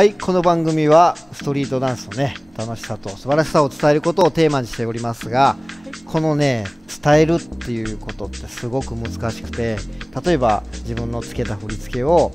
はいこの番組はストリートダンスのね楽しさと素晴らしさを伝えることをテーマにしておりますがこのね伝えるっていうことってすごく難しくて例えば自分のつけた振り付けを、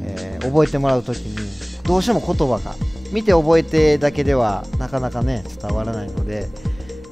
えー覚えてもらう時にどうしても言葉が見て覚えてだけではなかなかね伝わらないので、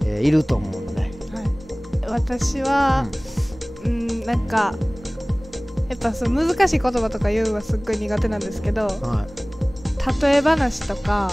えーいると思うので、私はうんなんかやっぱそう難しい言葉とか言うのはすっごい苦手なんですけどはい、例え話とか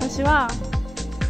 私は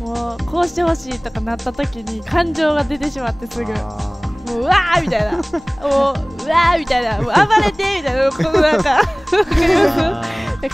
もうこうしてほしいとかなった時に感情が出てしまってすぐ。あもううわーみたいな。もううわーみたいな。もう暴れてみたいな。このなんか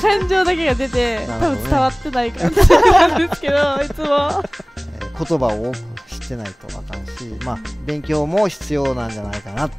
感情だけが出てね。多分伝わってない感じ なんですけどいつも。えー言葉を多く知ってないとあかんし、まあ、勉強も必要なんじゃないかな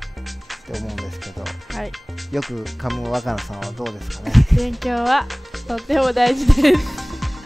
って思うんですけど。はい。よく噛む若菜さんはどうですかね？勉強はとっても大事です。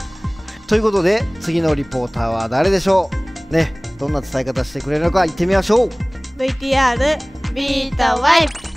ということで次のリポーターは誰でしょう？ね。どんな伝え方してくれるのか行ってみましょう。VTR ビートワイプ